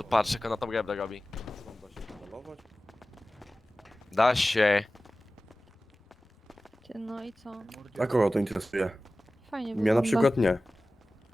Jezu, patrz jak ona tą gębę robi. Da się? Da się. Ty, no i co? A kogo to interesuje? Fajnie Mnie na przykład nie.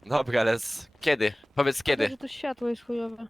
Dobra, ale z... kiedy? Powiedz Szkoda, kiedy. że to światło jest chujowe.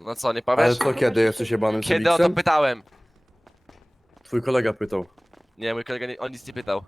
No co, nie Ale powiesz? co kiedy? Jesteś jebanym Kiedy o to pytałem? Twój kolega pytał. Nie, mój kolega nie, on nic nie pytał.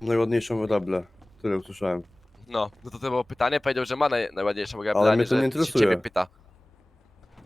Najładniejszą wydable. Tyle usłyszałem. No, no to to było pytanie, powiedział, że ma naj, najładniejszą gębę, Ale a mnie nie, to nie że interesuje. ciebie pyta.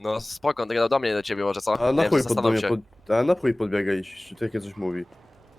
No spoko, on gadał do mnie, nie do ciebie może co? A na wiem, chuj zastanów mnie się. pod... A na chuj podbiega i czy takie coś mówi.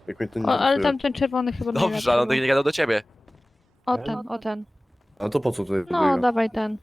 Jak mnie to nie O, ale interesuje. tam ten czerwony chyba Dobrze, najlepszy ale on był. nie gadał do ciebie. O ten, o ten. A to po co tutaj No, podbiega? dawaj ten.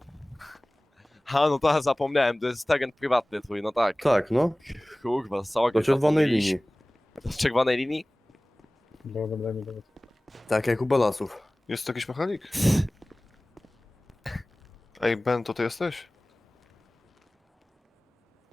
Ha, no to zapomniałem, to jest teren prywatny twój, no tak. Tak, no. Kurwa, sorry. Do czerwonej linii. Do czerwonej linii? Dobra, daj mi dowód. Tak, jak u balasów. Jest to jakiś mechanik? Ej, Ben, to ty jesteś?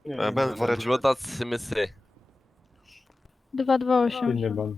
Nie, E, Ben, wariacie. Żółtacy mysy. 228. Inny ban.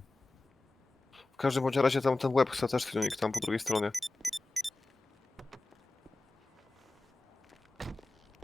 W każdym bądź razie tam ten łeb chce też filmik tam po drugiej stronie.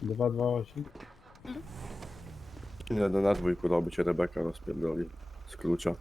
228. Nie no, na dwójku cię Rebeka rozpierdoli. Z klucza.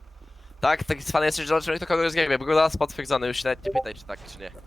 Tak, taki cwany jesteś, że człowiek to kogoś zgiebie, bo go potwierdzony, już się nawet nie pytaj, czy tak, czy nie.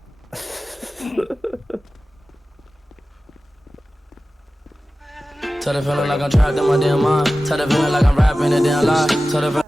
Tell the feeling like I'm trapped in my damn mind. Tell the feeling like I'm rapping a damn lie. Tell the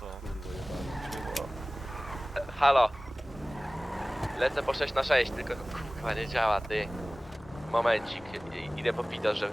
Co? Halo. Lecę po 6 na 6, tylko kurwa nie działa, ty. Momencik, idę po pita, że...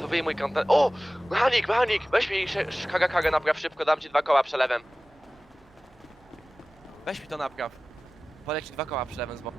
To wyjmuj kontent... O! Mechanik, mechanik! Weź mi kaga kaga napraw szybko, dam ci dwa koła przelewem. Weź mi to napraw. Poleć ci dwa koła przelewem z boku.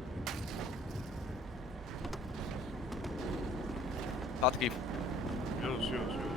Patki. Już, już, już.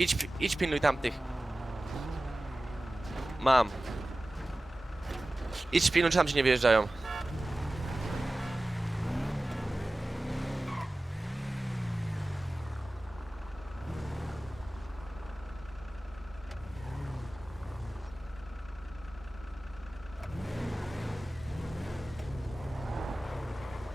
Idź, idź pilnuj tamtych. Mam. Idź pilnuj, czy tam ci nie wyjeżdżają.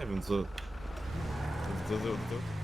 Nie wiem co. Co, co, co?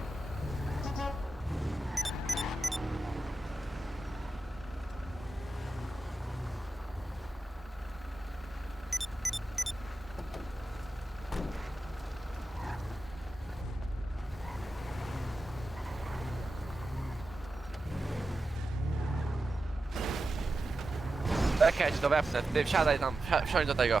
Czekaj, to wepnę. Ty wsiadaj tam, wsi- wsiądź do tego.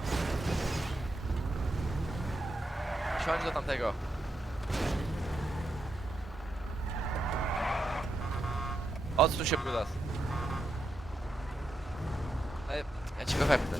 Wsiądź do tamtego. Odsuń się, Brudas. Ja ci wepnę.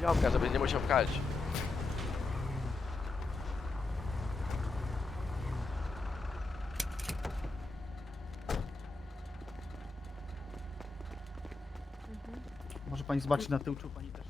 Ziomka, żeby nie musiał pchać. Może pani zobaczyć na tył, czy pani też.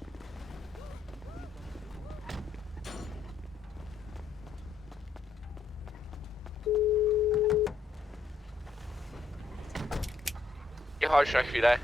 I chodź na chwilę.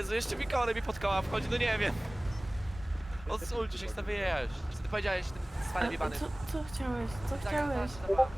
Jezu, jeszcze mi koło mi pod koła wchodzi, no nie wiem. Odsulcie się, chcę wyjeść. Wtedy powiedziałeś co, co chciałeś? Co Tak, chciałeś? Tak,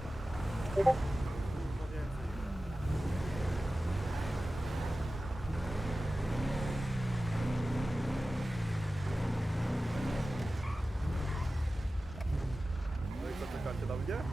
no i co czekacie na mnie?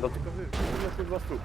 No tylko wy, kurwa, kurwa stóp.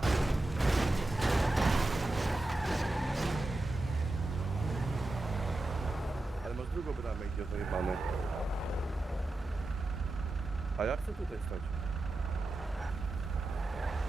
Drugą bramę, idioto jebany. A ja chcę tutaj stać.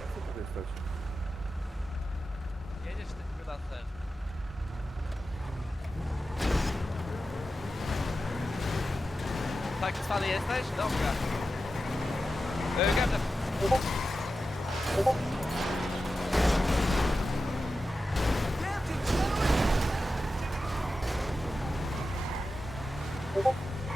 Ja chcę tutaj stać. Jedziesz ty chyba chcesz. Tak stary jesteś? Dobra. Yy, Gabler.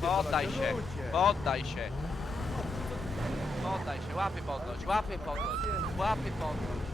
Poddaj się, poddaj się. Poddaj się, łapy podnoś, łapy podnoś, łapy podnoś.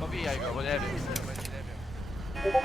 Pobijaj go, bo nie wiem, co będzie, nie wiem.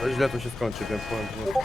To źle to się skończy, więc powiem, że no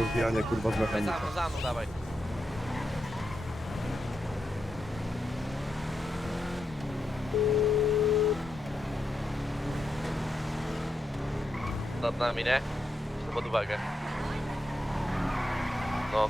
Pozbijanie kurwa z mechanika. mną, za mną, dawaj. Nad nami, nie? To pod uwagę. No.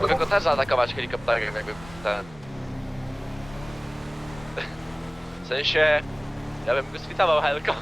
Mogę go też zaatakować helikopterem, jakby ten... W sensie... Ja bym go skwitował helko.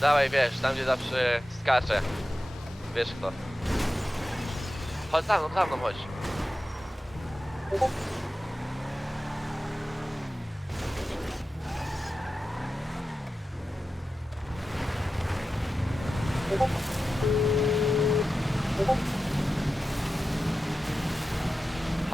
Dawaj, wiesz, tam gdzie zawsze skacze. Wiesz kto. Chodź za mną, za mną chodź.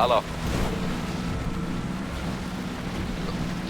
Halo.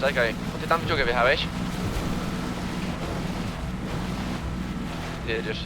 Czekaj, bo ty tam w dziurę wjechałeś? Gdzie jedziesz?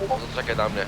No to czekaj na mnie.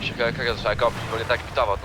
Się kolega trzeba kopić, bo nie tak pitował tą